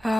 Отучи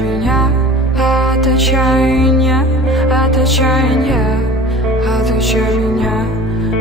меня от отчаяния, от отчаяния Отучи меня,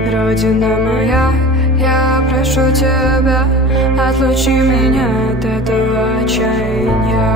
Родина моя Я прошу тебя, отлучи меня от этого отчаяния.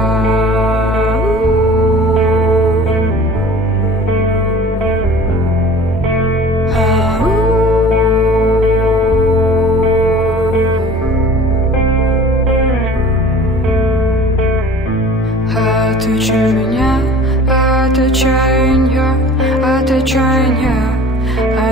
Отучи меня от отчаяния, от отчаяния.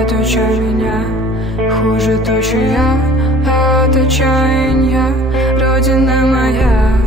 Отучи меня, хуже тучи я от отчаяния Родина моя,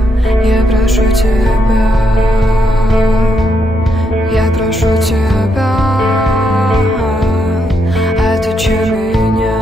я прошу тебя. Я прошу тебя Отучи меня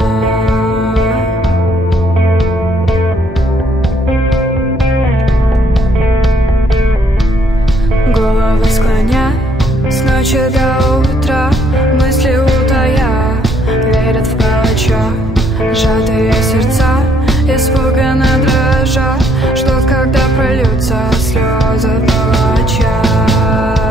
Головы склонят с ночи до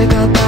I got